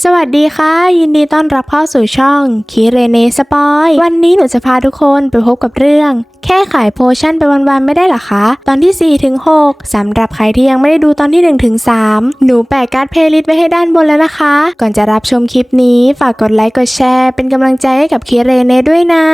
สวัสดีค่ะ ยินดีต้อนรับเข้าสู่ช่องคีเรเนสปอย วันนี้หนูจะพาทุกคนไปพบกับเรื่อง แค่ขายโพชั่นไปวันๆไม่ได้หรอคะ ตอนที่4ถึง6สำหรับใครที่ยังไม่ได้ดูตอนที่1ถึง3หนูแปะการ์ดเพลย์ลิสต์ไว้ให้ด้านบนแล้วนะคะ ก่อนจะรับชมคลิปนี้ ฝากกดไลค์กดแชร์ เป็นกำลังใจให้กับคีเรเนด้วยนะ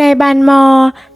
ในบันมอ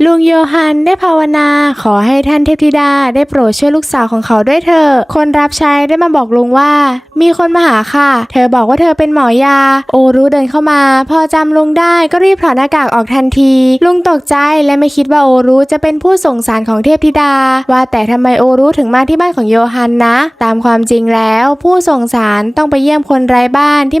ลุงโยฮันได้ภาวนาขอให้ท่านเทพธิดาได้โปรดช่วยลูกสาวของเขาด้วยเถอะคนรับใช้ได้มาบอกลุงว่า มีคนมาหาค่ะ เธอบอกว่าเธอเป็นหมอยา โอรู้เดินเข้ามา พอจำลุงได้ก็รีบถอดหน้ากากออกทันที ลุงตกใจและไม่คิดว่าโอรู้จะเป็นผู้ส่งสารของเทพธิดา ว่าแต่ทำไมโอรู้ถึงมาที่บ้านของโยฮันนะ ตามความจริงแล้วผู้ส่งสารต้องไปเยี่ยมคนไร้บ้านที่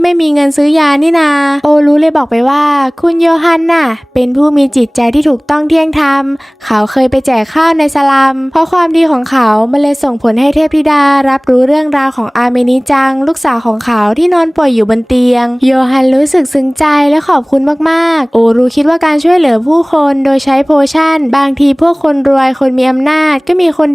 ไม่มีเงินซื้อยานี่นา โอรู้เลยบอกไปว่า คุณโยฮันน่ะเป็นผู้มีจิตใจที่ถูกต้องเที่ยงธรรมเขาเคยไปแจกข้าวในสลัม เพราะความดีของเขา มันเลยส่งผลให้เทพธิดารับรู้เรื่องราวของอาเมนิจัง ลูกสาวของเขาที่นอนป่วยอยู่บนเตียง โยฮันรู้สึกซึ้งใจและขอบคุณมากๆ โอรู้คิดว่าการช่วยเหลือผู้คนโดยใช้โพชั่น บางทีพวกคนรวยคนมีอำนาจก็มีคน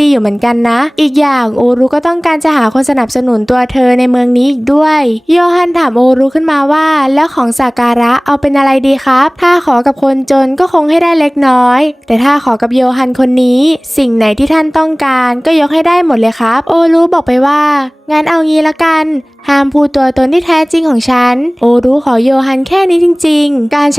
ดีอยู่เหมือนกันนะ อีกอย่างโอรู้ก็ต้องการจะหาคนสนับสนุนตัวเธอในเมืองนี้อีกด้วย โยฮันถามโอรู้ขึ้นมาว่า แล้วของสักการะเอาเป็นอะไรดีครับ ถ้าขอกับคนจนก็คงให้ได้เล็กน้อยแต่ถ้าขอกับโยฮันคนนี้ สิ่งไหนที่ท่านต้องการก็ยกให้ได้หมดเลยครับ โอรู้บอกไปว่า งั้นเอางี้ละกัน ห้ามพูดตัวตนที่แท้จริงของฉัน โอรู้ขอโยฮันแค่นี้จริง ๆ การใ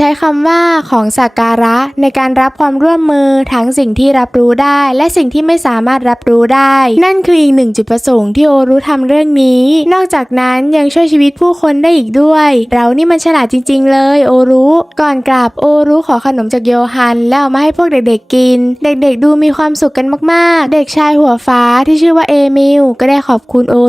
ช้คำว่าของสักการะในการรับความร่วมมือทั้งสิ่งที่รับรู้ได้ และสิ่งที่ไม่สามารถรับรู้ได้ นั่นคืออีกหนึ่งจุดประสงค์ที่โอรู้ทำเรื่องนี้ นอกจากนั้นยังช่วยชีวิตผู้คนได้อีกด้วย เรานี่มันฉลาดจริง ๆ เลย โอรู้ก่อนกลับโอรู้ขอขนมจากโยฮัน แล้วเอามาให้พวกเด็กๆกิน เด็กๆ ดูมีความสุขกันมากๆ เด็กชายหัวฟ้าที่ชื่อว่าเอมิลก็ได้ขอบคุณโอ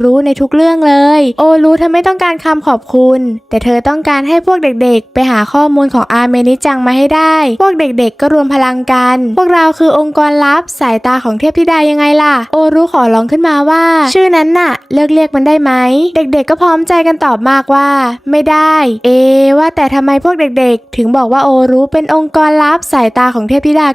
รู้ในทุกเรื่องเลยโอรู้เธอไม่ต้องการคำขอบคุณ แต่เธอต้องการให้พวกเด็กๆ ไปหาข้อมูลของอาเมนิจังมาให้ได้ พวกเด็กๆ ก็รวมพลังกัน พวกเราคือองค์กรลับสายตาของเทพธิดายังไงล่ะ โอรู้ขอร้องขึ้นมาว่า ชื่อนั้นน่ะ เลิกเรียกมันได้ไหม เด็กๆ ก็พร้อมใจกันตอบมากว่า ไม่ได้ เอ ว่าแต่ทำไมพวกเด็กๆ ถึงบอกว่าโอรู้เป็นองค์กรลับสายตาของเทพธิดา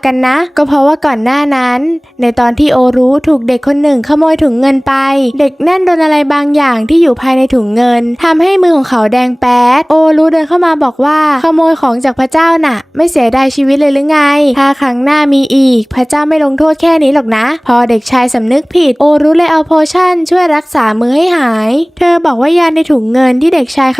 กันนะ ก็เพราะว่าก่อนหน้านั้น ในตอนที่โอรู้ถูกเด็กคนหนึ่งขโมยถุงเงินไป เด็กนั่นโดนอะไรบางอย่างที่อยู่ภายในถุงเงินทำให้มือของเขาแดงแป๊ด โอรู้เดินเข้ามาบอกว่าขโมยของจากพระเจ้าน่ะ ไม่เสียดายชีวิตเลยหรือไง ถ้าครั้งหน้ามีอีก พระเจ้าไม่ลงโทษแค่นี้หรอกนะ พอเด็กชายสำนึกผิด โอรู้เลยเอาโพชั่น ช่วยรักษามือให้หาย เธอบอกว่ายาในถุงเงินที่เด็กชายข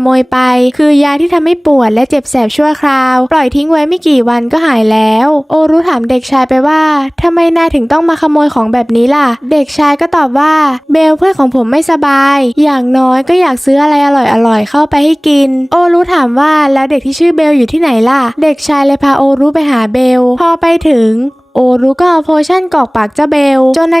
โมยไป คือยาที่ทำให้ปวดและเจ็บแสบชั่วคราว ปล่อยทิ้งไว้ไม่กี่วันก็หายแล้ว โอรู้ถามเด็กชายไปว่าทำไมนายถึงต้องมาขโมยของแบบนี้ล่ะ เด็กชายก็ตอบว่าเบลเพื่อนของผมไม่สบาย อย่างน้อยก็อยากซื้ออะไรอร่อยๆเข้าไปให้กิน โอรู้ถามว่าแล้วเด็กที่ชื่อเบลอยู่ที่ไหนล่ะ เด็กชายเลยพาโอรู้ไปหาเบล พอไปถึง โอรู้ก็เอาโพชั่นกอกปากเจ้าเบล จนอ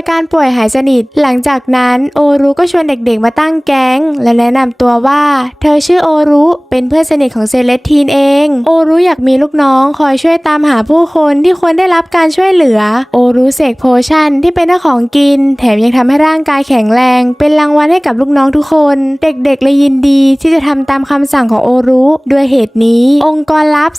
าการป่วยหายสนิท หลังจากนั้นโอรู้ก็ชวนเด็กๆมาตั้งแก๊ง และแนะนำตัวว่า เธอชื่อโอรู้เป็นเพื่อนสนิทของเซเลสทีนเอง โอรู้อยากมีลูกน้องคอยช่วยตามหาผู้คนที่ควรได้รับการช่วยเหลือ โอรู้เสกโพชั่นที่เป็นเจ้าของกิน แถมยังทำให้ร่างกายแข็งแรง เป็นรางวัลให้กับลูกน้องทุกคน เด็กๆเลยยินดีที่จะทำตามคำสั่งของโอรู้ด้วยเหตุนี้ องค์กรลับ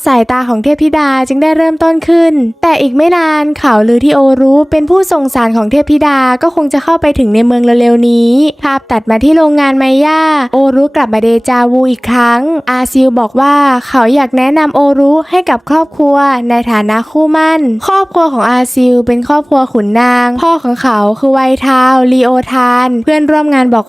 สายตาของเทพธิดาจึงได้เริ่มต้นขึ้น แต่อีกไม่นานข่าวลือที่โอรู้เป็นผู้ส่งสารของเทพธิดาก็คงจะเข้าไปถึงในเมืองเร็วๆนี้ ภาพตัดมาที่โรงงานไมย่า โอรู้กลับมาเดจาวูอีกครั้ง อาซิลบอกว่าเขาอยากแนะนำโอรู้ให้กับครอบครัว ในฐานะคู่มั่น ครอบครัวของอาซิลเป็นครอบครัวขุนนาง พ่อของเขาคือไวทาวลีโอทาน เพื่อนร่วมงานบอก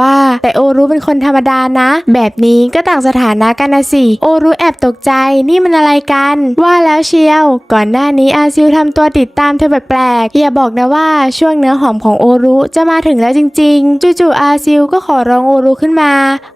ว่า แต่โอรู้เป็นคนธรรมดานะ แบบนี้ก็ต่างสถานะกันนะสิโอรู้แอบตกใจนี่มันอะไรกัน ว่าแล้วเชียว ก่อนหน้านี้อาซิลทำตัวติดตามเธอแปลกๆอย่าบอกนะว่าช่วงเนื้อหอมของโอรุจะมาถึงแล้วจริง ๆ จู่ๆอาซิลก็ขอร้องโอรุขึ้นมา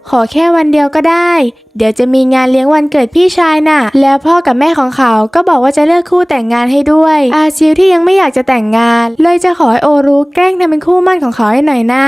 ขอแค่วันเดียวก็ได้ เดี๋ยวจะมีงานเลี้ยงวันเกิดพี่ชายน่ะ แล้วพ่อกับแม่ของเขาก็บอกว่าจะเลือกคู่แต่งงานให้ด้วย อาซิลที่ยังไม่อยากจะแต่งงาน เลยจะขอให้โอรุแกล้งทำเป็นคู่มั่นของเขาให้หน่อยนะ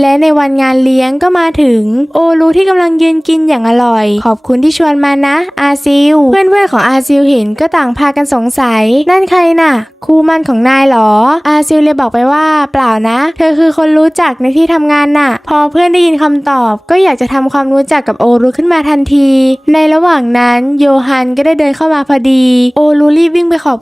และในวันงานเลี้ยงก็มาถึง โอรู้ที่กำลังยืนกินอย่างอร่อย ขอบคุณที่ชวนมานะ อาซิล เพื่อนๆของอาซิลเห็นก็ต่างพากันสงสัย นั่นใครน่ะ คู่มั่นของนายเหรอ อาซิลเลยบอกไปว่า เปล่านะ เธอคือคนรู้จักในที่ทำงานน่ะ พอเพื่อนได้ยินคำตอบ ก็อยากจะทำความรู้จักกับโอรู้ขึ้นมาทันที ในระหว่างนั้นโยฮันก็ได้เดินเข้ามาพอดี โอรู้รีบวิ่งไปขอบ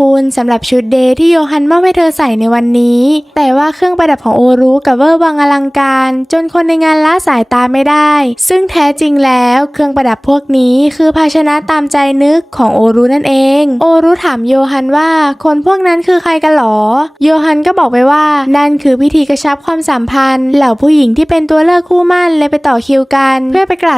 คุณสำหรับชุดเดย์ที่โยฮันมอบให้เธอใส่ในวันนี้ แต่ว่าเครื่องประดับของโอรู้กับเวอร์วังอลังการการ จนคนในงานละสายตาไม่ได้ ซึ่งแท้จริงแล้วเครื่องประดับพวกนี้คือภาชนะตามใจนึกของโอรุนั่นเอง โอรุถามโยฮันว่าคนพวกนั้นคือใครกันหรอ โยฮันก็บอกไปว่านั่นคือพิธีกระชับความสัมพันธ์ เหล่าผู้หญิงที่เป็นตัวเลือกคู่มั่นเลยไปต่อคิวกัน เพื่อไปกล่า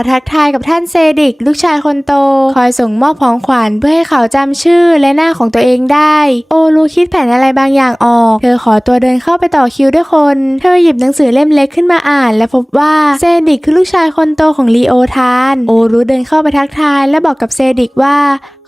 วทักทายกับท่านเซดิก ลูกชายคนโต คอยส่งมอบของขวัญเพื่อให้เขาจำชื่อและหน้าของตัวเองได้ โอรู้คิดแผนอะไรบางอย่างออก เธอขอตัวเดินเข้าไปต่อคิวด้วยคน เธอหยิบหนังสือเล่มเล็กขึ้นมาอ่าน และพบว่าเซดิกคือลูกชายคนโตของลีโอทาน โอรู้เดินเข้าไปทักทาย และบอกกับเซดิกว่า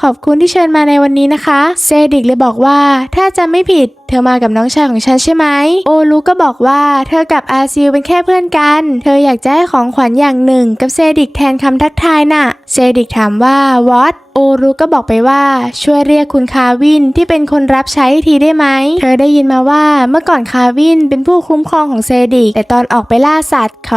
ขอบคุณที่เชิญมาในวันนี้นะคะ เซดิกเลยบอกว่า ถ้าจำไม่ผิด เธอมากับน้องชายของฉันใช่ไหม โอลูก็บอกว่า เธอกับอาซิลเป็นแค่เพื่อนกัน เธออยากจะให้ของขวัญอย่างหนึ่ง กับเซดิกแทนคำทักทายน่ะ เซดิกถามว่า what โอรุก็บอกไปว่าช่วยเรียกคุณคาวินที่เป็นคนรับใช้ทีได้ไหม เธอได้ยินมาว่าเมื่อก่อนคาวินเป็นผู้คุ้มครองของเซดิก แต่ตอนออกไปล่าสัตว์ เขา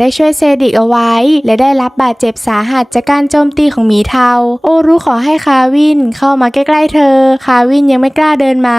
ได้ช่วยเซดิกเอาไว้ และได้รับบาดเจ็บสาหัสจากการโจมตีของหมีเทา โอรุขอให้คาวิินเข้ามาใกล้ๆเธอ คาวินยังไม่กล้าเดินมา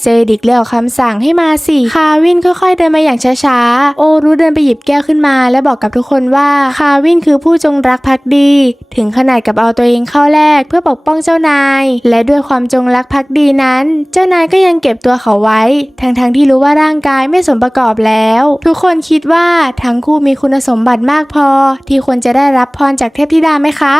เซดิกเลยกคำสั่งให้มาสิ คาวินค่อยๆเดินมาอย่างช้าๆ โอรุเดินไปหยิบแก้วขึ้นมา และบอกกับทุกคนว่า คาวินคือผู้จงรักภักดี ถึงขนาดกับเอาตัวเองเข้าแลกเพื่อปกป้องเจ้านาย และด้วยความจงรักภักดีนั้น เจ้านายก็ยังเก็บตัวเขาไว้ ทั้งๆที่รู้ว่าร่างกายไม่สมประกอบแล้ว ทุกคนคิดว่าทั้งคู่มีคุณสมบัติมากพอ ที่ควรจะได้รับพรจากเทพธิดาไหมคะ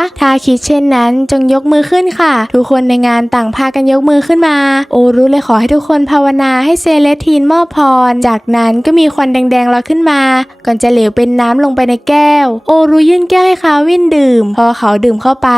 ถ้าคิดเช่นนั้นจงยกมือขึ้นค่ะทุกคนในงานต่างพากันยกมือขึ้นมา โอรู้เลยขอให้ทุกคนภาวนาให้เซเลสทีนมอบพร จากนั้นก็มีควันแดงๆลอยขึ้นมา ก่อนจะเหลวเป็นน้ำลงไปในแก้ว โอรู้ยื่นแก้วให้คาวินดื่ม พอเขาดื่มเข้าไป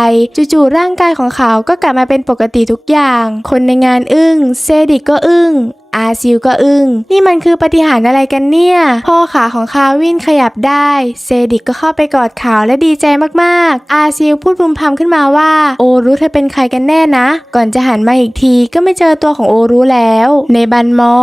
จู่ๆร่างกายของเขาก็กลับมาเป็นปกติทุกอย่าง คนในงานอึ้ง เซดิกก็อึ้ง อาซิลก็อึ้ง นี่มันคือปฏิหารอะไรกันเนี่ย พ่อขาของคาวินขยับได้ เซดิกก็เข้าไปกอดเขาและดีใจมากๆ อาซิลพูดพึมพำขึ้นมาว่า โอรู้เธอเป็นใครกันแน่นะ ก่อนจะหันมาอีกทีก็ไม่เจอตัวของโอรู้แล้ว ในบันมอ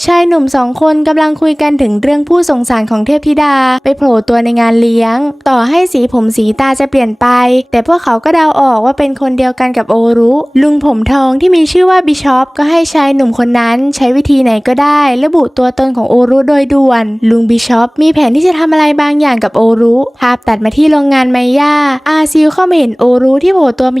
ชายหนุ่มสองคนกำลังคุยกันถึงเรื่องผู้สงสารของเทพธิดา ไปโผล่ตัวในงานเลี้ยง ต่อให้สีผมสีตาจะเปลี่ยนไป แต่พวกเขาก็เดาออกว่าเป็นคนเดียวกันกับโอรุ ลุงผมทองที่มีชื่อว่าบิชอปก็ให้ชายหนุ่มคนนั้นใช้วิิธีไหนก็ได้ ระบุตัวตนของโอรุโดยด่วน ลุงบิชอปมีแผนที่จะทำอะไรบางอย่างกับโอรุ ภาพตัดมาที่โรงงานไมย่า อาซิลเข้ามาเห็นโอรุที่โผล่ตัวมา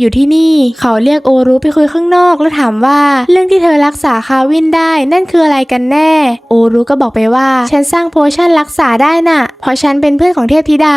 อยู่ที่นี่ เขาเรียกโอรุไปคุยข้างนอกแล้วถามว่า เรื่องที่เธอรักษาคาวินได้ นั่นคืออะไรกันแน่ โอรุก็บอกไปว่า ฉันสร้างโพชั่นรักษาได้น่ะ เพราะฉันเป็นเพื่อนของเทพธิดา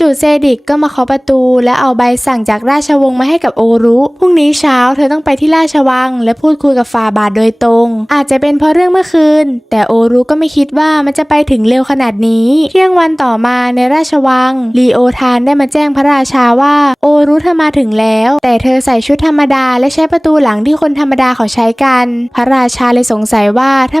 จู่ๆเซดิกก็มาเคาะประตู และเอาใบสั่งจากราชวงศ์มาให้กับโอรุ พรุ่งนี้เช้าเธอต้องไปที่ราชวัง และพูดคุยกับฝ่าบาทโดยตรง อาจจะเป็นเพราะเรื่องเมื่อคืน แต่โอรุก็ไม่คิดว่ามันจะไปถึงเร็วขนาดนี้ เที่ยงวันต่อมาในราชวังลีโอทานได้มาแจ้งพระราชาว่า โอรุเธอมาถึงแล้ว แต่เธอใส่ชุดธรรมดาและใช้ประตูหลังที่คนธรรมดาเขาใช้กัน พระราชาเลยสงสัยว่าทำ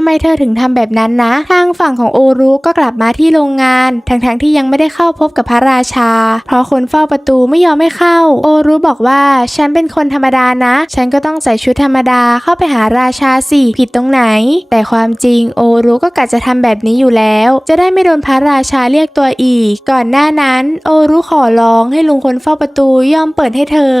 ไมเธอถึงทำแบบนั้นนะ ทางฝั่งของโอรุก็กลับมาที่โรงงาน ทั้งๆที่ยังไม่ได้เข้าพบกับพระราชา เพราะคนเฝ้าประตูไม่ยอมให้เข้า โอรุบอกว่าฉันเป็นคนธรรมดานะ ฉันก็ต้องใส่ชุดธรรมดาเข้าไปหาราชาสิผิดตรงไหนแต่ความจริงโอรุก็กะจะทำแบบนี้อยู่แล้ว จะได้ไม่โดนพระราชาเรียกตัวอีก ก่อนหน้านั้น โอรุขอร้องให้ลุงคนเฝ้าประตูยอมเปิดให้เธอ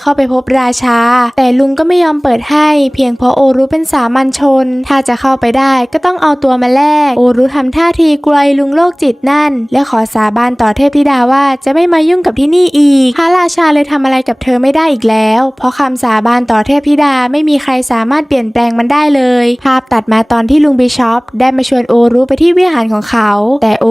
เข้าไปพบราชา แต่ลุงก็ไม่ยอมเปิดให้ เพียงเพราะโอรุเป็นสามัญชน ถ้าจะเข้าไปได้ก็ต้องเอาตัวมาแลกโอรุทำท่าทีกลัวลุงโรคจิตนั่น และขอสาบานต่อเทพธิดาว่าจะไม่มายุ่งกับที่นี่อีก พระราชาเลยทำอะไรกับเธอไม่ได้อีกแล้ว เพราะคำสาบานต่อเทพธิดาไม่มีใครสามารถเปลี่ยนแปลงมันได้เลย ภาพตัดมาตอนที่ลุงบิชอปได้มาชวนโอรุไปที่วิหารของเขา แต่โอ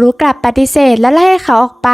รุกลับปฏิเสธและไล่ให้เขาออกไป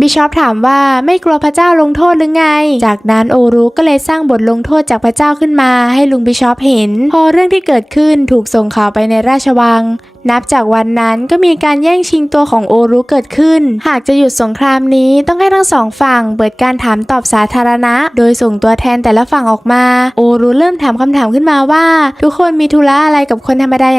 บิชอปถามว่าไม่กลัวพระเจ้าลงโทษหรือไง จากนั้นโอรุก็เลยสร้างบทลงโทษจากพระเจ้าขึ้นมา ให้ลุงบิชอปเห็น พอเรื่องที่เกิดขึ้นถูกส่งข่าวไปในราชวัง นับจากวันนั้นก็มีการแย่งชิงตัวของโอรุเกิดขึ้น หากจะหยุดสงครามนี้ต้องให้ทั้งสองฝั่งเปิดการถามตอบสาธารณะ โดยส่งตัวแทนแต่ละฝั่งออกมา โอรุเริ่มถามคำถามขึ้นมาว่า ทุกคนมีธุระอะไรกับคนธรรมดาอ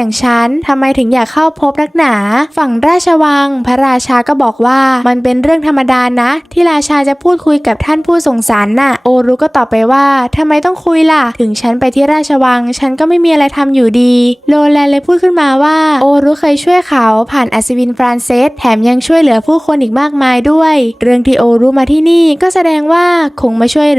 ย่างฉันทำไมถึงอยากเข้าพบนักหนา ฝั่งราชวัง พระราชาก็บอกว่ามันเป็นเรื่องธรรมดานะ ที่ราชาจะพูดคุยกับท่านผู้สงสารน่ะ โอรุก็ตอบไปว่าทำไมต้องคุยล่ะ ถึงฉันไปที่ราชวัง ฉันก็ไม่มีอะไรทำอยู่ดี โลแลนเลยพูดขึ้นมาว่าโอรุเคยช่วยเขาผ่านอัศวินฟรานเซสแถมยังช่วยเหลือผู้คนอีกมากมายด้วย เรื่องที่โอรุมาที่นี่ก็แสดงว่าคงมาช่วยเห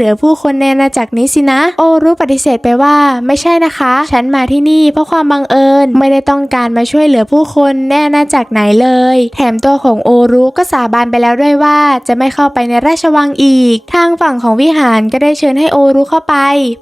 ลือผู้คนในอาณาจักรนี้สินะ โอรุปฏิเสธไปว่าไม่ใช่นะคะ ฉันมาที่นี่เพราะความบังเอิญไม่ได้ต้องการมาช่วยเหลือผู้คนในอาณาจักรไหนเลย แถมตัวของโอรุก็สาบานไปแล้วด้วยว่า จะไม่เข้าไปในราชวังอีก ทางฝั่งของวิหารก็ได้เชิญให้โอรุเข้าไป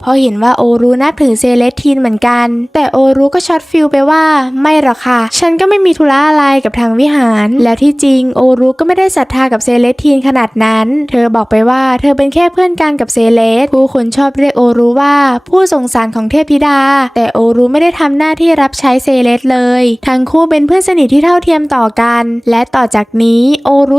เพราะเห็นว่าโอรุนับถือเซเลสทีนเหมือนกัน แต่โอรุก็ช็อตฟิลไปว่าไม่หรอกค่ะฉันก็ไม่มีธุระอะไรกับทางวิหาร แล้วที่จริงโอรุก็ไม่ได้ศรัทธากับเซเลสทีนขนาดนั้น เธอบอกไปว่าเธอเป็นแค่เพื่อนกันกับเซเลส ผู้คนชอบเรียกโอรุว่าผู้สงสารของเทพธิดา แต่โอรุไม่ได้ทำหน้าที่รับใช้เซเลสเลย ทั้งคู่เป็นเพื่อนสนิทที่เท่าเทียมต่อกัน และต่อจากนี้โอรุ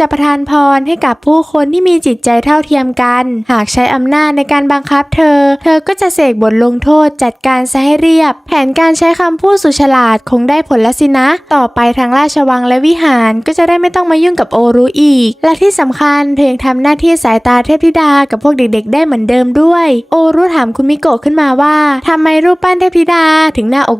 จะประทานพรให้กับผู้คนที่มีจิตใจเท่าเทียมกัน หากใช้อำนาจในการบังคับเธอ เธอก็จะเสกบทลงโทษจัดการซะให้เรียบ แผนการใช้คำพูดสุฉลาดคงได้ผลแล้วสินะ ต่อไปทางราชวังและวิหารก็จะได้ไม่ต้องมายุ่งกับโอรุอีก และที่สำคัญเธอยังทำหน้าที่สายตาเทพธิดากับพวกเด็กๆ ได้เหมือนเดิมด้วย โอรุถามคุณมิโกะขึ้นมาว่าทำไมรูปปั้นเทพธิดาถึงหน้าอก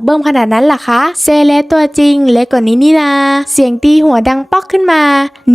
เบิ่มขนาดนั้นล่ะคะ เซเลตัวจริงเล็กกว่านี้นี่นา เสียงตีหัวดังป๊อกขึ้นมา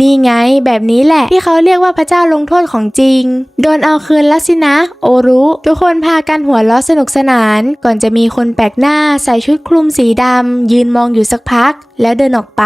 นี่ไง แบบนี้แหละที่เขาเรียกว่าพระเจ้าลงโทษของจริง โดนเอาคืนแล้วสินะ โอรุ ทุกคนพากันหัวเราะสนุกสนาน ก่อนจะมีคนแปลกหน้าใส่ชุดคลุมสีดำยืนมองอยู่สักพักแล้วเดินออกไป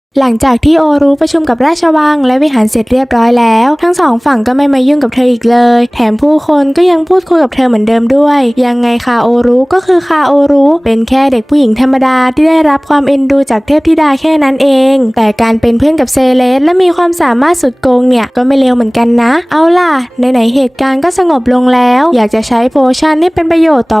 หลังจากที่โอรุประชุมกับราชวังและวิหารเสร็จเรียบร้อยแล้ว ทั้งสองฝั่งก็ไม่มายุ่งกับเธออีกเลย แถมผู้คนก็ยังพูดคุยกับเธอเหมือนเดิมด้วย ยังไงคาโอรุก็คือคาโอรุเป็นแค่เด็กผู้หญิงธรรมดาที่ได้รับความเอ็นดูจากเทพธิดาแค่นั้นเอง แต่การเป็นเพื่อนกับเซเลสและมีความสามารถสุดโกงเนี่ยก็ไม่เลวเหมือนกันนะ เอาล่ะไหนๆเหตุการณ์ก็สงบลงแล้ว อยากจะใช้โพชั่นให้เป็นประโยชน์ต่อ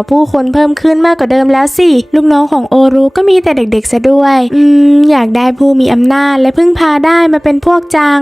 ผู้คนเพิ่มขึ้นมากกว่าเดิมแล้วสิลูกน้องของโอรุก็มีแต่เด็กๆซะด้วย อืมอยากได้ผู้มีอำนาจและพึ่งพาได้มาเป็นพวกจัง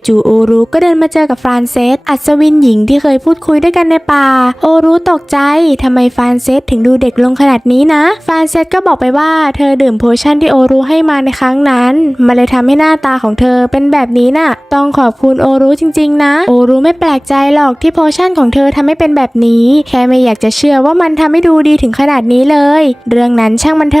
จู่ๆโอรุก็เดินมาเจอกับฟรานเซส อัศวินหญิงที่เคยพูดคุยด้วยกันในป่า โอรุตกใจทำไมฟรานเซสถึงดูเด็กลงขนาดนี้นะ ฟรานเซสก็บอกไปว่าเธอดื่มโพชั่นที่โอรุให้มาในครั้งนั้น มันเลยทำให้หน้าตาของเธอเป็นแบบนี้น่ะ ต้องขอบคุณโอรุจริง ๆ นะ โอรุไม่แปลกใจหรอกที่โพชั่นของเธอทำให้เป็นแบบนี้ แค่ไม่อยากจะเชื่อว่ามันทำให้ดูดีถึงขนาดนี้เลย เรื่องนั้นช่างมันเถ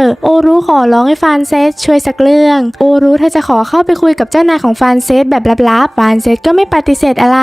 อะ โอรุขอร้องให้ฟรานเซสช่วยสักเรื่อง โอรุเธอจะขอเข้าไปคุยกับเจ้านายของฟานเซสแบบลับๆ ฟานเซสก็ไม่ปฏิเสธอะไร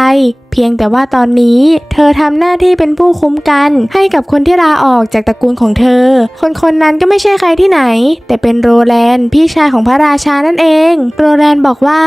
พียงแต่ว่าตอนนี้เธอทำหน้าที่เป็นผู้คุ้มกันให้กับคนที่ลาออกจากตระกูลของเธอ คนคนนั้นก็ไม่ใช่ใครที่ไหน แต่เป็นโรแลนด์พี่ชายของพระราชานั่นเอง โรแลนด์บอกว่า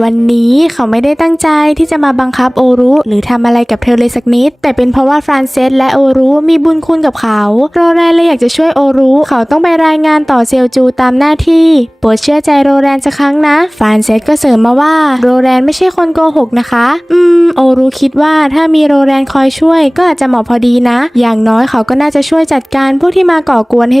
วันนี้เขาไม่ได้ตั้งใจที่จะมาบังคับโอรุหรือทำอะไรกับเธอเลยสักนิด แต่เป็นเพราะว่าฟรานเซสและโอรุมีบุญคุณกับเขา โรแลนด์เลยอยากจะช่วยโอรุเขาต้องไปรายงานต่อเซลจูตามหน้าที่โปรดเชื่อใจโรแลนด์สักครั้งนะฟรานเซสก็เสริมมาว่าโรแลนด์ไม่ใช่คนโกหกนะคะ อืมโอรุคิดว่าถ้ามีโรแลนคอยช่วย ก็อาจจะเหมาะพอดีนะ อย่างน้อยเขาก็น่าจะช่วยจัดการพวกที่มาก่อกวนให้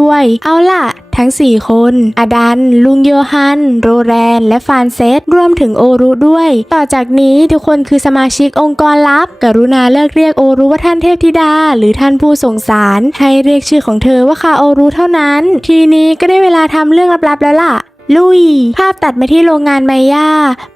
ด้วย เอาล่ะทั้ง 4 คน อดัน ลุงโยฮัน โรแรน และฟานเซต รวมถึงโอรุด้วย ต่อจากนี้ทุกคนคือสมาชิกองค์กรลับ กรุณาเลิกเรียกโอรุว่าท่านเทพธิดา หรือท่านผู้สงสาร ให้เรียกชื่อของเธอว่าคาโอรุเท่านั้น ทีนี้ก็ได้เวลาทำเรื่องลับๆแล้วล่ะ ลุย ภาพตัดมาที่โรงงานไมย่า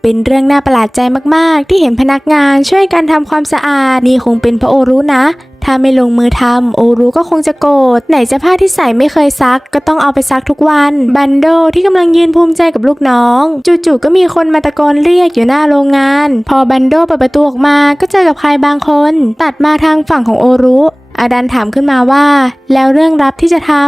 เป็นเรื่องน่าประหลาดใจมากๆ ที่เห็นพนักงานช่วยกันทำความสะอาด นี่คงเป็นพระโอรุนะถ้าไม่ลงมือทำโอรุก็คงจะโกรธไหนจะผ้าที่ใส่ไม่เคยซัก ก็ต้องเอาไปซักทุกวัน บันโดที่กำลังยืนภูมิใจกับลูกน้อง จู่ๆก็มีคนมาตะโกนเรียกอยู่หน้าโรงงาน พอบันโดเปิดประตูออกมาก็เจอกับใครบางคน ตัดมาทางฝั่งของโอรุ อาดันถามขึ้นมาว่า แล้วเรื่องลับที่จะท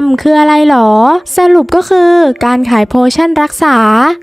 ำคืออะไรหรอ สรุปก็คือการขายโพชั่นรักษา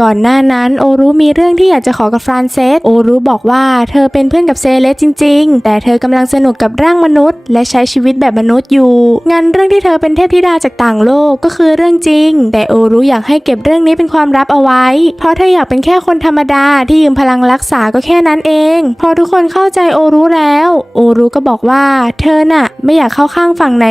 ก่อนหน้านั้นโอรุมีเรื่องที่อยากจะขอกับฟรานเซสโอรุบอกว่าเธอเป็นเพื่อนกับเซเลสจริง ๆ แต่เธอกำลังสนุกกับร่างมนุษย์ และใช้ชีวิตแบบมนุษย์อยู่งั้นเรื่องที่เธอเป็นเทพธิดาจากต่างโลกก็คือเรื่องจริง แต่โอรุอยากให้เก็บเรื่องนี้เป็นความลับเอาไว้ เพราะเธออยากเป็นแค่คนธรรมดาที่ยืมพลังรักษาก็แค่นั้นเอง พอทุกคนเข้าใจโอรุแล้ว โอรุก็บอกว่าเธอน่ะไม่อยากเข้าข้างฝั่งไหน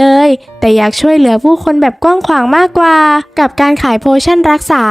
เลย แต่อยากช่วยเหลือผู้คนแบบกว้างขวางมากกว่า กับการขายโพชั่นรักษา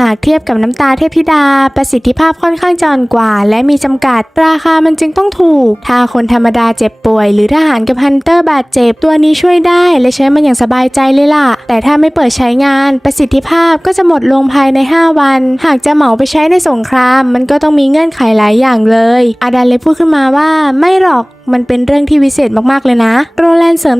หากเทียบกับน้ำตาเทพธิดา ประสิทธิภาพค่อนข้างจะอ่อนกว่า และมีจำกัด ราคามันจึงต้องถูก ถ้าคนธรรมดาเจ็บป่วย หรือทหารกับฮันเตอร์บาดเจ็บตัวนี้ช่วยได้ และใช้มันอย่างสบายใจเลยล่ะ แต่ถ้าไม่เปิดใช้งานประสิทธิภาพก็จะหมดลงภายใน 5 วัน หากจะเหมาไปใช้ในสงคราม มันก็ต้องมีเงื่อนไขหลายอย่างเลย อาดันเลยพูดขึ้นมาว่าไม่หรอกมันเป็นเรื่องที่วิเศษมากๆเลยนะ โรแลนด์เสริม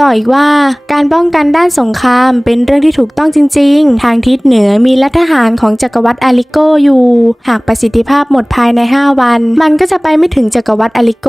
ต่ออีกว่า การป้องกันด้านสงครามเป็นเรื่องที่ถูกต้องจริง ๆ ทางทิศเหนือมีรัฐทหารของจักรวรรดิอาริโกอยู่ หากประสิทธิภาพหมดภายใน 5 วัน มันก็จะไปไม่ถึงจักรวรรดิอาริโก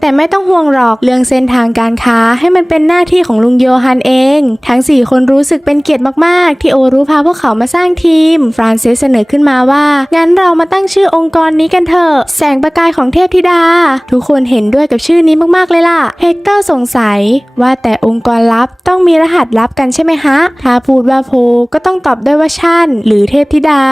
แต่ไม่ต้องห่วงหรอกเรื่องเส้นทางการค้าให้มันเป็นหน้าที่ของลุงโยฮันเอง ทั้ง 4 คนรู้สึกเป็นเกียรติมากๆ ที่โอรู้พาพวกเขามาสร้างทีม ฟรานซิสเสนอขึ้นมาว่า งั้นเรามาตั้งชื่อองค์กรนี้กันเถอะ แสงประกายของเทพธิดา ทุกคนเห็นด้วยกับชื่อนี้มากๆเลยล่ะ เฮกเตอร์สงสัยว่าแต่องค์กรลับต้องมีรหัสลับกันใช่ไหมฮะ ถ้าพูดว่าโพก็ต้องตอบด้วยว่าชั่น หรือเทพธิดา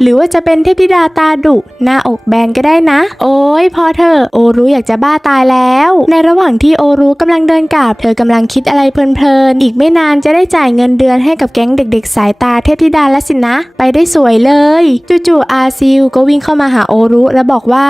หรือว่าจะเป็นเทพธิดาตาดุ หน้าอกแบนก็ได้นะ โอ้ยพอเถอโอรู้อยากจะบ้าตายแล้ว ในระหว่างที่โอรู้กำลังเดินกลับ เธอกำลังคิดอะไรเพลินๆ อีกไม่นานจะได้จ่ายเงินเดือนให้กับแก๊งเด็ก ๆ สายตาเทพธิดาแล้วสินะ ไปได้สวยเลยจู่ๆอาซิลก็วิ่งเข้ามาหาโอรู้และบอกว่า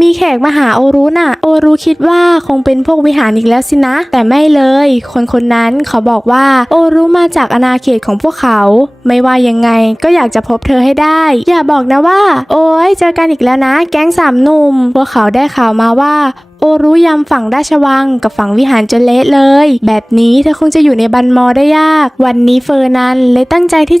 มีแขกมาหาโอรู้น่ะ โอรู้คิดว่าคงเป็นพวกวิหารอีกแล้วสินะ แต่ไม่เลย คนคนนั้นเขาบอกว่า โอรู้มาจากอาณาเขตของพวกเขา ไม่ว่ายังไงก็อยากจะพบเธอให้ได้ อย่าบอกนะว่า โอ้ยเจอกันอีกแล้วนะ แก๊งสามหนุ่ม พวกเขาได้ข่าวมาว่า โอรู้ยำฝั่งราชวังกับฝั่งวิหารจนเละเลย แบบนี้เธอคงจะอยู่ในบันมอได้ยาก วันนี้เฟอร์นันเลยตั้งใจที่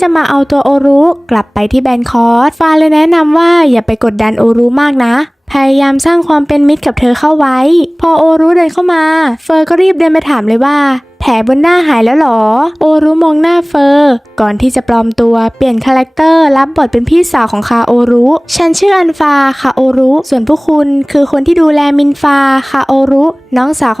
จะมาเอาตัวโอรู้กลับไปที่แบนคอร์สฟาเลยแนะนำว่าอย่าไปกดดันโอรู้มากนะพยายามสร้างความเป็นมิตรกับเธอเข้าไว้ พอโอรู้เดินเข้ามา เฟอร์ก็รีบเดินไปถามเลยว่าแผลบนหน้าหายแล้วหรอ โอรู้มองหน้าเฟอร์ ก่อนที่จะปลอมตัวเปลี่ยนคาแรคเตอร์รับบทเป็นพี่สาวของคาโอรู้ฉันชื่ออันฟาคาโอรู้ส่วนผู้คุณคือคนที่ดูแลมินฟาคาโอรู้น้องสาวข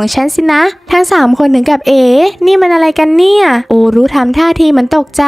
องฉันสินะ ทั้งสามคนถึงกับเอ๋นี่มันอะไรกันเนี่ย โอรู้ทำท่าทีเหมือนตกใจ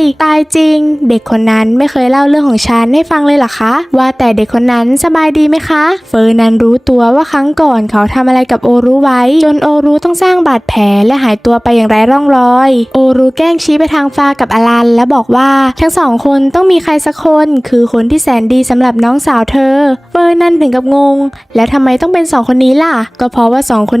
ตายจริง เด็กคนนั้นไม่เคยเล่าเรื่องของฉันให้ฟังเลยหรอคะ ว่าแต่เด็กคนนั้นสบายดีไหมคะ เฟอร์นันรู้ตัวว่าครั้งก่อนเขาทำอะไรกับโอรู้ไว้ จนโอรู้ต้องสร้างบาดแผลและหายตัวไปอย่างไร้ร่องรอย โอรู้แกล้งชี้ไปทางฟากับอลัน และบอกว่าทั้งสองคนต้องมีใครสักคน คือคนที่แสนดีสำหรับน้องสาวเธอ เฟอร์นันถึงกับงง แล้วทำไมต้องเป็นสองคนนี้ล่ะ ก็เพราะว่าสองคน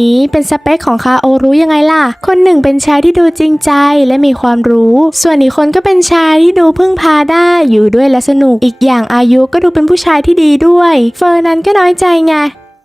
นี้เป็นสเปคของคาโอรู้ยังไงล่ะ คนหนึ่งเป็นชายที่ดูจริงใจและมีความรู้ ส่วนอีกคนก็เป็นชายที่ดูพึ่งพาได้อยู่ด้วยและสนุก อีกอย่างอายุก็ดูเป็นผู้ชายที่ดีด้วย เฟอร์นันก็น้อยใจไง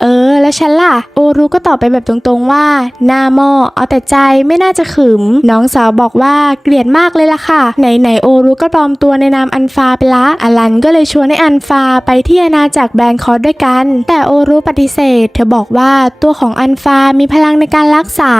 เออ แล้วฉันล่ะ โอรุก็ตอบไปแบบตรงๆว่า หน้าหม้อเอาแต่ใจไม่น่าจะขึม น้องสาวบอกว่าเกลียดมากเลยล่ะค่ะ ไหนๆโอรุก็ปลอมตัวในนามอันฟาไปละ อลันก็เลยชวนให้อันฟาไปที่อาณาจักรแบรนคอร์ด้วยกัน แต่โอรุปฏิเสธ เธอบอกว่าตัวของอันฟามีพลังในการรักษา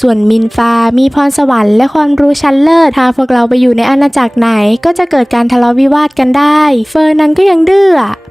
ส่วนมินฟามีพรสวรรค์และความรู้ชั้นเลิศถ้าพวกเราไปอยู่ในอาณาจักรไหน ก็จะเกิดการทะเลาะวิวาทกันได้ เฟอร์นันก็ยังดื้อ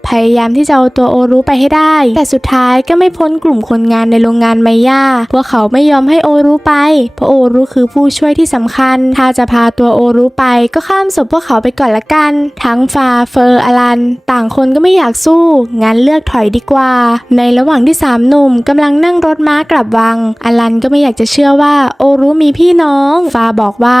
พยายามที่จะเอาตัวโอรุไปให้ได้ แต่สุดท้ายก็ไม่พ้นกลุ่มคนงานในโรงงานไมย่าพวกเขาไม่ยอมให้โอรุไป เพราะโอรุคือผู้ช่วยที่สำคัญ ถ้าจะพาตัวโอรุไปก็ข้ามศพพวกเขาไปก่อนละกัน ทั้งฟาเฟอร์อลัน ต่างคนก็ไม่อยากสู้ งั้นเลือกถอยดีกว่า ในระหว่างที่สามหนุ่มกำลังนั่งรถม้ากลับวัง อลันก็ไม่อยากจะเชื่อว่าโอรุมีพี่น้อง ฟาบอกว่า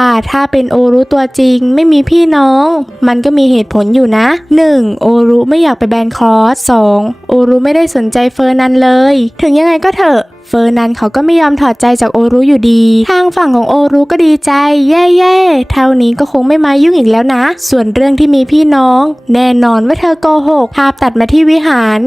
ถ้าเป็นโอรุตัวจริงไม่มีพี่น้อง มันก็มีเหตุผลอยู่นะ 1. โอรุไม่อยากไปแบนคอร์ส 2. โอรุไม่ได้สนใจเฟอร์นันเลย ถึงยังไงก็เถอะ เฟอร์นันเขาก็ไม่ยอมถอดใจจากโอรุอยู่ดี ทางฝั่งของโอรุก็ดีใจแย่ๆเท่านี้ก็คงไม่มายุ่งอีกแล้วนะ ส่วนเรื่องที่มีพี่น้อง แน่นอนว่าเธอโกหกภาพตัดมาที่วิหาร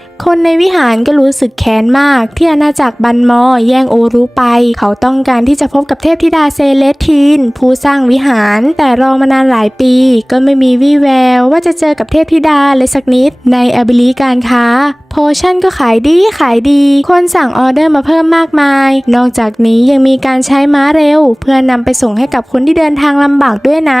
คนในวิหารก็รู้สึกแค้นมาก ที่อาณาจักรบันมอ แย่งโอรุไป เขาต้องการที่จะพบกับเทพธิดาเซเลสทีน ผู้สร้างวิหาร แต่รอมานานหลายปี ก็ไม่มีวี่แวว ว่าจะเจอกับเทพธิดาเลยสักนิด ในอบิลีการค้าโพชั่นก็ขายดีขายดี คนสั่งออเดอร์มาเพิ่มมากมาย นอกจากนี้ยังมีการใช้ม้าเร็ว เพื่อนำไปส่งให้กับคนที่เดินทางลำบากด้วยนะ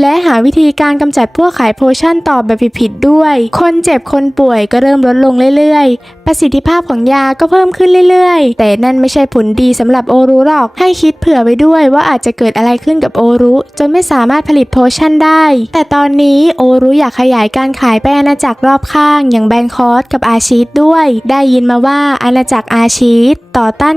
และหาวิธีการกำจัดพวกขายโพชั่นต่อแบบผิดๆด้วย คนเจ็บคนป่วยก็เริ่มลดลงเรื่อยๆ ประสิทธิภาพของยาก็เพิ่มขึ้นเรื่อยๆ แต่นั่นไม่ใช่ผลดีสำหรับโอรุหรอก ให้คิดเผื่อไว้ด้วยว่าอาจจะเกิดอะไรขึ้นกับโอรุจนไม่สามารถผลิตโพชั่นได้ แต่ตอนนี้โอรุอยากขยายการขายไปอาณาจักรรอบข้าง อย่างแบงคอสกับอาชีตด้วย ได้ยินมาว่าอาณาจักรอาชีตต่อต้าน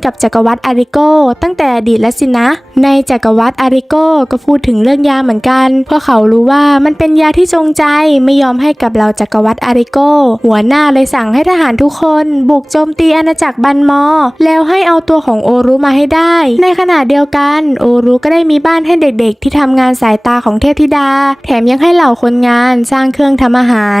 กับจักรวรรดิอาริโก ตั้งแต่อดีตแล้วสินะ ในจักรวรรดิอาริโกก็พูดถึงเรื่องยาเหมือนกัน เพราะเขารู้ว่ามันเป็นยาที่จงใจไม่ยอมให้กับเราจักรวรรดิอาริโก หัวหน้าเลยสั่งให้ทหารทุกคนบุกโจมตีอาณาจักรบันมอ แล้วให้เอาตัวของโอรุมาให้ได้ ในขณะเดียวกันโอรุก็ได้มีบ้านให้เด็กๆ ที่ทำงานสายตาของเทพธิดา แถมยังให้เหล่าคนงานสร้างเครื่องทำอาหาร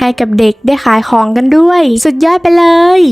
ให้กับเด็กได้ขายของกันด้วย สุดยอดไปเลย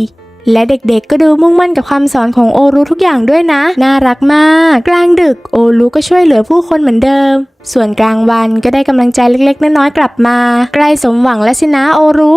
และเด็กๆ ก็ดูมุ่งมั่นกับคำสอนของโอรุทุกอย่างด้วยนะ น่ารักมาก กลางดึกโอรุก็ช่วยเหลือผู้คนเหมือนเดิมส่วนกลางวันก็ได้กำลังใจเล็กๆ น้อยๆกลับมา ใกล้สมหวังและสินะโอรุ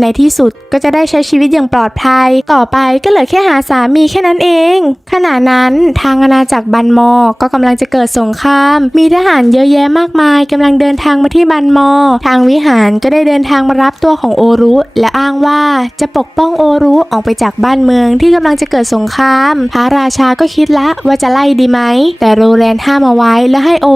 ในที่สุดก็จะได้ใช้ชีวิตอย่างปลอดภัย ต่อไปก็เหลือแค่หาสามีแค่นั้นเอง ขณะนั้นทางอาณาจักรบันมอ ก็กำลังจะเกิดสงคราม มีทหารเยอะแยะมากมายกำลังเดินทางมาที่บันมอ ทางวิหารก็ได้เดินทางมารับตัวของโอรุ และอ้างว่าจะปกป้องโอรุออกไปจากบ้านเมืองที่กำลังจะเกิดสงคราม พระราชาก็คิดละว่าจะไล่ดีไหม แต่โรแลนห้ามเอาไว้และให้โอ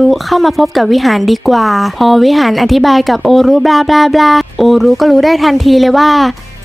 รุเข้ามาพบกับวิหารดีกว่า พอวิหารอธิบายกับโอรุบลาบลาบลาโอรุก็รู้ได้ทันทีเลยว่า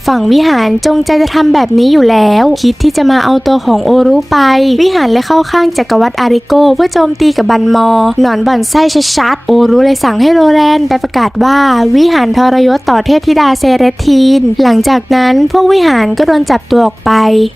ฝั่งวิหารจงใจจะทำแบบนี้อยู่แล้ว คิดที่จะมาเอาตัวของโอรุไป วิหารเลยเข้าข้างจักรวรรดิอาริโกเพื่อโจมตีกับบันมอ หนอนบ่อนไส้ชัดๆโอรุเลยสั่งให้โรแลนไปประกาศว่าวิหารทรยศต่อเทพธิดาเซเรทีน หลังจากนั้นพวกวิหารก็โดนจับตัวออกไป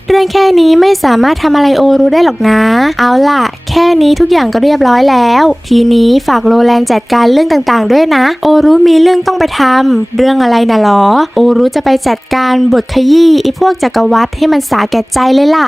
เรื่องแค่นี้ไม่สามารถทำอะไรโอรุได้หรอกนะ เอาล่ะ แค่นี้ทุกอย่างก็เรียบร้อยแล้ว ทีนี้ฝากโรแลนจัดการเรื่องต่างๆ ด้วยนะ โอรุมีเรื่องต้องไปทำเรื่องอะไรนะหรอ โอรุจะไปจัดการบทขยี้ไอ้พวกจักรวรรดิให้มันสาแก่ใจเลยล่ะ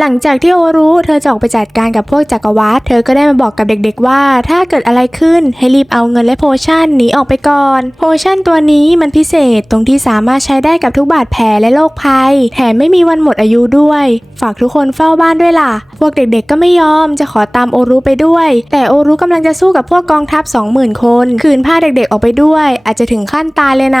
หลังจากที่โอรู้เธอจะออกไปจัดการกับพวกจักรวรรดิเธอก็ได้มาบอกกับเด็กๆว่า ถ้าเกิดอะไรขึ้นให้รีบเอาเงินและโพชั่นหนีออกไปก่อน โพชั่นตัวนี้มันพิเศษตรงที่สามารถใช้ได้กับทุกบาดแผลและโรคภัย แถมไม่มีวันหมดอายุด้วย ฝากทุกคนเฝ้าบ้านด้วยล่ะ พวกเด็กๆก็ไม่ยอมจะขอตามโอรู้ไปด้วย แต่โอรู้กำลังจะสู้กับพวกกองทัพ 20,000 คนคืนพาเด็กๆออกไปด้วย อาจจะถึงขั้นตายเลยน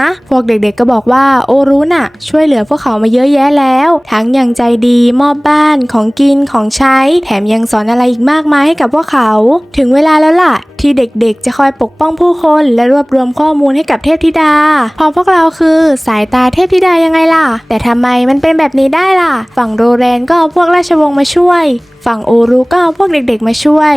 ะ พวกเด็กๆก็บอกว่าโอรู้น่ะ ช่วยเหลือพวกเขามาเยอะแยะแล้ว ทั้งอย่างใจดีมอบบ้านของกินของใช้ แถมยังสอนอะไรอีกมากมายให้กับพวกเขา ถึงเวลาแล้วล่ะ ที่เด็กๆ จะคอยปกป้องผู้คน และรวบรวมข้อมูลให้กับเทพธิดา พอพวกเราคือ สายตาเทพธิดายังไงล่ะ แต่ทำไมมันเป็นแบบนี้ได้ล่ะ ฝั่งโรแรนก็เอาพวกราชวงศ์มาช่วยฝั่งโอรุก็เอาพวกเด็กๆมาช่วย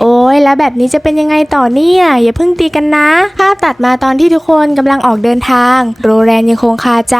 โอ้ยแล้วแบบนี้จะเป็นยังไงต่อเนี่ย อย่าเพิ่งตีกันนะ ภาพตัดมาตอนที่ทุกคนกำลังออกเดินทาง โรแรนยังคงคาใจ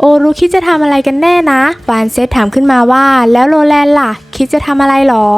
โอรุคิดจะทำอะไรกันแน่นะฟานเซตถามขึ้นมาว่า แล้วโรแลนล่ะ คิดจะทำอะไรหรอ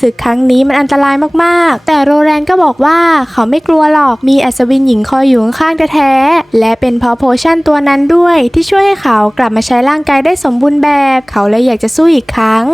ศึกครั้งนี้มันอันตรายมากๆ แต่โรแลนก็บอกว่าเขาไม่กลัวหรอก มีอัศวินหญิงคอยอยู่ข้างแท้ๆ และเป็นเพราะโพชั่นตัวนั้นด้วย ที่ช่วยให้เขากลับมาใช้ร่างกายได้สมบูรณ์แบบ เขาเลยอยากจะสู้อีกครั้ง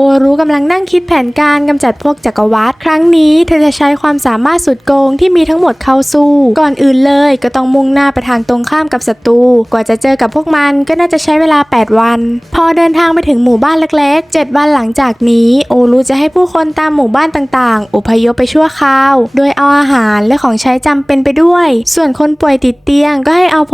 โอรู้กำลังนั่งคิดแผนการกำจัดพวกจักรวรรดิครั้งนี้เธอจะใช้ความสามารถสุดโกงที่มีทั้งหมดเข้าสู้ ก่อนอื่นเลยก็ต้องมุ่งหน้าไปทางตรงข้ามกับศัตรูกว่าจะเจอกับพวกมันก็น่าจะใช้เวลา 8 วัน พอเดินทางไปถึงหมู่บ้านเล็กๆ 7 วันหลังจากนี้ โอรู้จะให้ผู้คนตามหมู่บ้านต่างๆ อพยพไปชั่วคราว โดยเอาอาหารและของใช้จำเป็นไปด้วย ส่วนคนป่วยติดเตียงก็ให้เอาโพ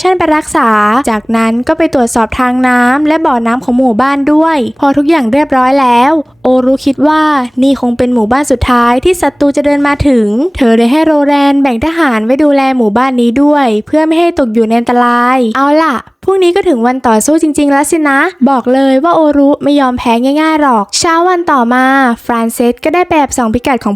ชั่นไปรักษา จากนั้นก็ไปตรวจสอบทางน้ำและบ่อน้ำของหมู่บ้านด้วย พอทุกอย่างเรียบร้อยแล้วโอรู้คิดว่านี่คงเป็นหมู่บ้านสุดท้ายที่ศัตรูจะเดินมาถึง เธอเลยให้โรแรนแบ่งทหารไว้ดูแลหมู่บ้านนี้ด้วย เพื่อไม่ให้ตกอยู่ในอันตราย เอาล่ะพรุ่งนี้ก็ถึงวันต่อสู้จริง ๆ แล้วสินะ บอกเลยว่าโอรุไม่ยอมแพ้ง่ายๆหรอก เช้าวันต่อมา ฟรานเซสก็ได้แอบสองพิกัดของ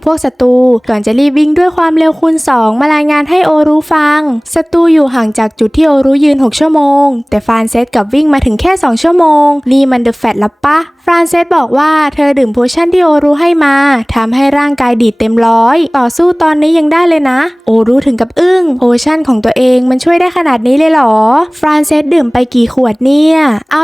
พวกศัตรู ก่อนจะรีบวิ่งด้วยความเร็วคูณ 2 มารายงานให้โอรุฟัง ศัตรูอยู่ห่างจากจุดที่โอรุยืน 6 ชั่วโมง แต่ฟรานเซสกับวิ่งมาถึงแค่ 2 ชั่วโมง นี่มันเดอะแฟตลับปะ ฟรานเซสบอกว่าเธอดื่มโพชั่นที่โอรุให้มาทำให้ร่างกายดีดเต็มร้อย ต่อสู้ตอนนี้ยังได้เลยนะ โอรุถึงกับอึ้ง โพชั่นของตัวเองมันช่วยได้ขนาดนี้เลยเหรอ ฟรานเซสดื่มไปกี่ขวดเนี่ย เอา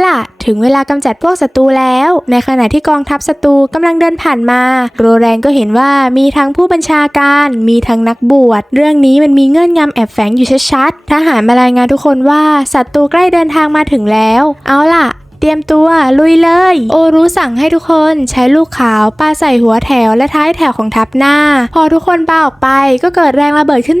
ล่ะ ถึงเวลากำจัดพวกศัตรูแล้ว ในขณะที่กองทัพศัตรูกำลังเดินผ่านมา โรแรนก็เห็นว่ามีทั้งผู้บัญชาการ มีทั้งนักบวช เรื่องนี้มันมีเงื่อนงำแอบแฝงอยู่ชัดๆ ทหารมารายงานทุกคนว่าศัตรูใกล้เดินทางมาถึงแล้ว เอาล่ะเตรียมตัวลุยเลย โอรู้สั่งให้ทุกคนใช้ลูกขาวปาใส่หัวแถวและท้ายแถวของทัพหน้า พอทุกคนปาออกไปก็เกิดแรงระเบิดขึ้น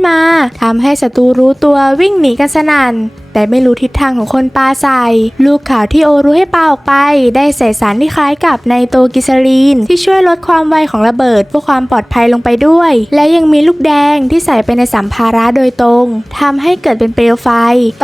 มาทำให้ศัตรูรู้ตัววิ่งหนีกันสนั่น แต่ไม่รู้ทิศทางของคนปาใส่ ลูกข่าวที่โอรู้ให้ปาออกไป ได้ใส่สารที่คล้ายกับไนโตรกิซารีน ที่ช่วยลดความไวของระเบิดเพื่อความปลอดภัยลงไปด้วย และยังมีลูกแดงที่ใส่ไปในสัมภาระโดยตรงทำให้เกิดเป็นเปลวไฟ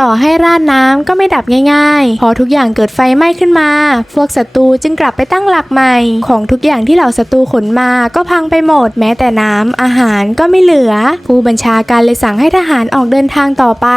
ต่อให้ราดน้ำก็ไม่ดับง่ายๆ พอทุกอย่างเกิดไฟไหม้ขึ้นมา พวกศัตรูจึงกลับไปตั้งหลักใหม่ ของทุกอย่างที่เหล่าศัตรูขนมาก็พังไปหมด แม้แต่น้ำอาหารก็ไม่เหลือ ผู้บัญชาการเลยสั่งให้ทหารออกเดินทางต่อไป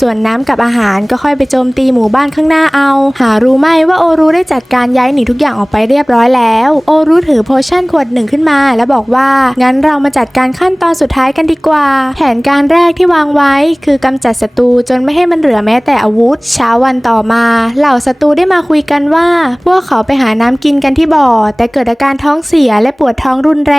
ส่วนน้ำกับอาหารก็ค่อยไปโจมตีหมู่บ้านข้างหน้าเอา หารู้ไหมว่าโอรุได้จัดการย้ายหนีทุกอย่างออกไปเรียบร้อยแล้ว โอรุถือโพชั่นขวดหนึ่งขึ้นมา แล้วบอกว่า งั้นเรามาจัดการขั้นตอนสุดท้ายกันดีกว่า แผนการแรกที่วางไว้ คือกำจัดศัตรูจนไม่ให้มันเหลือแม้แต่อาวุธ เช้าวันต่อมา เหล่าศัตรูได้มาคุยกันว่า พวกเขาไปหาน้ำกินกันที่บ่อ แต่เกิดอาการท้องเสียและปวดท้องรุนแร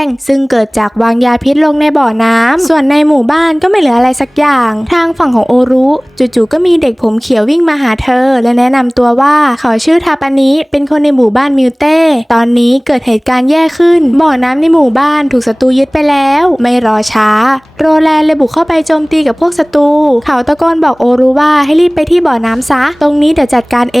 ง ซึ่งเกิดจากวางยาพิษลงในบ่อน้ำส่วนในหมู่บ้านก็ไม่เหลืออะไรสักอย่าง ทางฝั่งของโอรุจู่ๆก็มีเด็กผมเขียววิ่งมาหาเธอ และแนะนำตัวว่าเขาชื่อทาปานิเป็นคนในหมู่บ้านมิวเต้ตอนนี้เกิดเหตุการณ์แย่ขึ้น บ่อน้ำในหมู่บ้านถูกศัตรูยึดไปแล้ว ไม่รอช้า โรแลนเลยบุกเข้าไปโจมตีกับพวกศัตรูเขาตะโกนบอกโอรุว่าให้รีบไปที่บ่อน้ำซะ ตรงนี้เดี๋ยวจัดการเอ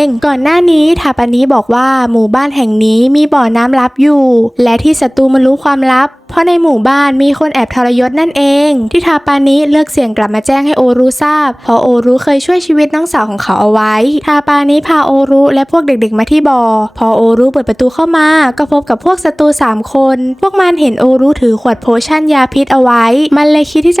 ง ก่อนหน้านี้ทาปานิบอกว่าหมู่บ้านแห่งนี้มีบ่อน้ำลับอยู่ และที่ศัตรูมันรู้ความลับเพราะในหมู่บ้านมีคนแอบทรยศนั่นเอง ที่ทาปานิเลือกเสี่ยงกลับมาแจ้งให้โอรุทราบ เพราะโอรุเคยช่วยชีวิตน้องสาวของเขาเอาไว้ ทาปานิพาโอรุและพวกเด็กๆมาที่บ่อ พอโอรุเปิดประตูเข้ามา ก็พบกับพวกศัตรูสามคน พวกมันเห็นโอรุถือขวดโพชั่นยาพิษเอาไว้ มันเลยคิดที่จ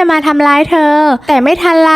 ะมาทำร้ายเธอ แต่ไม่ทันไร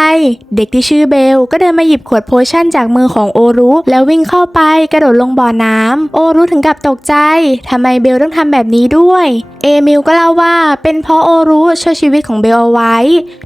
เด็กที่ชื่อเบล ก็เดินมาหยิบขวดโพชั่นจากมือของโอรุแล้ววิ่งเข้าไปกระโดดลงบ่อน้ำโอรุถึงกับตกใจทำไมเบลต้องทำแบบนี้ด้วย เอมิลก็ล่าว่าเป็นเพราะโอรุช่วยชีวิตของเบลเอาไว้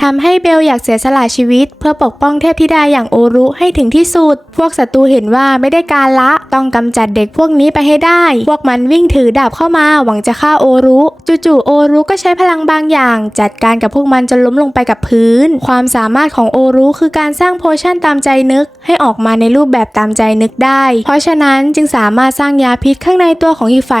ทำให้เบลอยากเสียสละชีวิต เพื่อปกป้องเทพธิดาอย่างโอรุให้ถึงที่สุด พวกศัตรูเห็นว่าไม่ได้การละต้องกำจัดเด็กพวกนี้ไปให้ได้ พวกมันวิ่งถือดาบเข้ามาหวังจะฆ่าโอรุจู่ๆโอรุก็ใช้พลังบางอย่าง จัดการกับพวกมันจนล้มลงไปกับพื้น ความสามารถของโอรุคือการสร้างโพชั่นตามใจนึก ให้ออกมาในรูปแบบตามใจนึกได้ เพราะฉะนั้นจึงสามารถสร้างยาพิษข้างในตัวของอีกฝ่า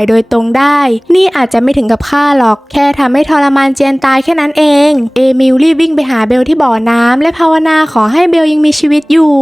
ยโดยตรงได้ นี่อาจจะไม่ถึงกับฆ่าหรอกแค่ทำให้ทรมานเจียนตายแค่นั้นเอง เอมิลรีบวิ่งไปหาเบลที่บ่อน้ำและภาวนาขอให้เบลยังมีชีวิตอยู่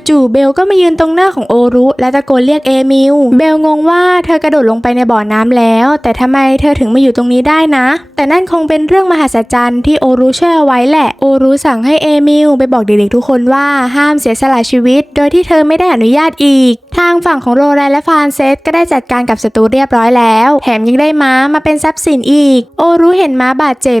จู่ๆเบลก็มายืนตรงหน้าของโอรุ และตะโกนเรียกเอมิลเบลงงว่าเธอกระโดดลงไปในบ่อน้ำแล้ว แต่ทำไมเธอถึงมาอยู่ตรงนี้ได้นะ แต่นั่นคงเป็นเรื่องมหัศจรรย์ที่โอรุช่วยเอาไว้แหละ โอรุสั่งให้เอมิลไปบอกเด็กๆทุกคนว่าห้ามเสียสละชีวิต โดยที่เธอไม่ได้อนุญาตอีก ทางฝั่งของโรแลนและฟานเซสก็ได้จัดการกับศัตรูเรียบร้อยแล้ว แถมยังได้ม้ามาเป็นทรัพย์สินอีกโอรุเห็นม้าบาดเจ็บ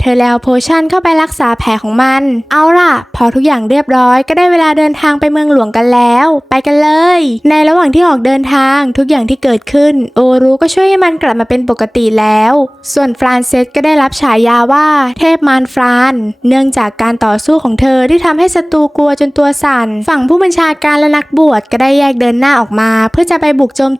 เธอแล้วโพชั่นเข้าไปรักษาแผลของมัน เอาล่ะ พอทุกอย่างเรียบร้อยก็ได้เวลาเดินทางไปเมืองหลวงกันแล้ว ไปกันเลย ในระหว่างที่ออกเดินทางทุกอย่างที่เกิดขึ้น โอรุก็ช่วยให้มันกลับมาเป็นปกติแล้ว ส่วนฟรานเซสก็ได้รับฉายาว่า เทพมารฟราน เนื่องจากการต่อสู้ของเธอที่ทำให้ศัตรูกลัวจนตัวสั่น ฝั่งผู้บัญชาการและนักบวชก็ได้แยกเดินหน้าออกมา เพื่อจะไปบุกโจม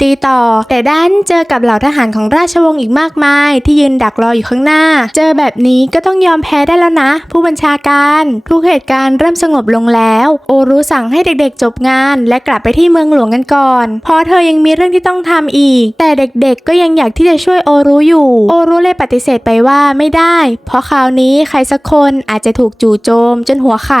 ตีต่อ แต่ด้านเจอกับเหล่าทหารของราชวงศ์อีกมากมาย ที่ยืนดักรออยู่ข้างหน้า เจอแบบนี้ก็ต้องยอมแพ้ได้แล้วนะ ผู้บัญชาการทุกเหตุการณ์เริ่มสงบลงแล้ว โอรุสั่งให้เด็กๆจบงาน และกลับไปที่เมืองหลวงกันก่อน เพราะเธอยังมีเรื่องที่ต้องทำอีก แต่เด็กๆก็ยังอยากที่จะช่วยโอรุอยู่ โอรุเลยปฏิเสธไปว่าไม่ได้ เพราะคราวนี้ใครสักคนอาจจะถูกจู่โจม จนหัวขา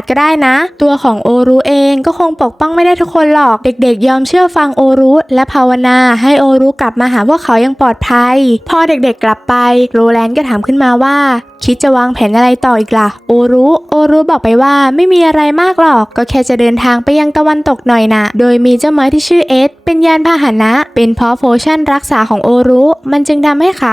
ดก็ได้นะ ตัวของโอรุเองก็คงปกป้องไม่ได้ทุกคนหรอก เด็กๆ ยอมเชื่อฟังโอรุและภาวนา ให้โอรุกลับมาหาพวกเขายังปลอดภัย พอเด็กๆกลับไปโรแลนด์ก็ถามขึ้นมาว่า คิดจะวางแผนอะไรต่ออีกล่ะ โอรุโอรุบอกไปว่าไม่มีอะไรมากหรอก ก็แค่จะเดินทางไปยังตะวันตกหน่อยนะ โดยมีเจ้าไม้ที่ชื่อเอสเป็นยานพาหนะ เป็นเพราะโพชั่นรักษาของโอรุ มันจึงทำให้ขา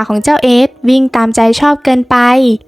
ของเจ้าเอสวิ่งตามใจชอบเกินไป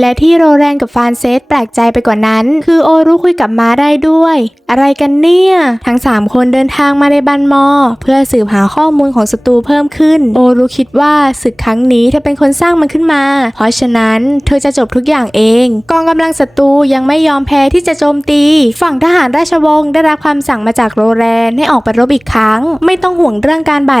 และที่โรแรนกับฟานเซสแปลกใจไปกว่านั้น คือโอรุคุยกับม้าได้ด้วย อะไรกันเนี่ย ทั้ง 3 คนเดินทางมาในบันมอ เพื่อสืบหาข้อมูลของศัตรูเพิ่มขึ้น โอรุคิดว่าศึกครั้งนี้เธอเป็นคนสร้างมันขึ้นมาเพราะฉะนั้นเธอจะจบทุกอย่างเอง กองกำลังศัตรูยังไม่ยอมแพ้ที่จะโจมตี ฝั่งทหารราชวงศ์ได้รับความสั่งมาจากโรแรนให้ออกไปรบอีกครั้ง ไม่ต้องห่วงเรื่องการบา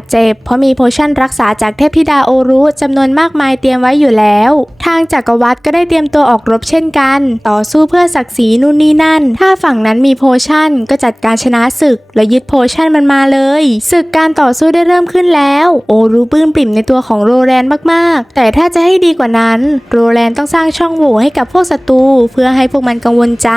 ดเจ็บ เพราะมีโพชั่นรักษาจากเทพธิดาโอรุจำนวนมากมายเตรียมไว้อยู่แล้ว ทางจักรวรรดิก็ได้เตรียมตัวออกรบเช่นกัน ต่อสู้เพื่อศักดิ์ศรีนู่นนี่นั่น ถ้าฝั่งนั้นมีโพชั่นก็จัดการชนะศึก และยึดโพชั่นมันมาเลยศึกการต่อสู้ได้เริ่มขึ้นแล้ว โอรุปลื้มปริ่มในตัวของโรแรนมากๆ แต่ถ้าจะให้ดีกว่านั้นโรแรนต้องสร้างช่องโหว่ให้กับพวกศัตรูเพื่อให้พวกมันกังวลใจ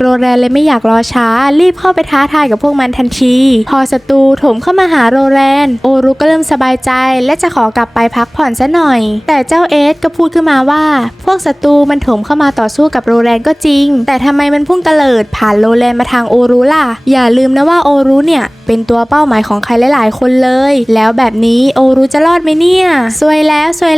โรแรนเลยไม่อยากรอช้า รีบเข้าไปท้าทายกับพวกมันทันที พอศัตรูโถมเข้ามาหาโรแรนโอรุก็เริ่มสบายใจ และจะขอกลับไปพักผ่อนซะหน่อย แต่เจ้าเอสก็พูดขึ้นมาว่า พวกศัตรูมันโถมเข้ามาต่อสู้กับโรแรนก็จริง แต่ทำไมมันพุ่งเตลิดผ่านโรแรนมาทางโอรุล่ะ อย่าลืมนะว่าโอรุเนี่ยเป็นตัวเป้าหมายของใครหลาย ๆ คนเลย แล้วแบบนี้โอรุจะรอดไหมเนี่ยสวยแล้วสวย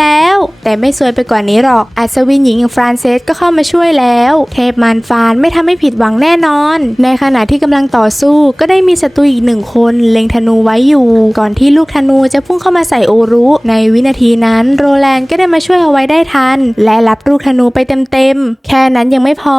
แล้ว แต่ไม่สวยไปกว่านี้หรอก อัศวินหญิงอย่างฟรานเซสก็เข้ามาช่วยแล้ว เทพมารฟานไม่ทำให้ผิดหวังแน่นอน ในขณะที่กำลังต่อสู้ก็ได้มีศัตรูอีกหนึ่งคนเล็งธนูไว้อยู่ ก่อนที่ลูกธนูจะพุ่งเข้ามาใส่โอรุ ในวินาทีนั้นโรแลนด์ก็ได้มาช่วยเอาไว้ได้ทัน และรับลูกธนูไปเต็ม ๆ แค่นั้นยังไม่พอ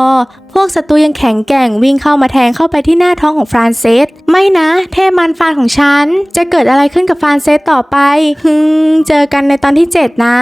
พวกศัตรูยังแข็งแกร่งวิ่งเข้ามาแทงเข้าไปที่หน้าท้องของฟรานเซส ไม่นะ เทพมันฟานของฉัน จะเกิดอะไรขึ้นกับฟรานเซสต่อไปฮึมเจอกันในตอนที่ 7 นะ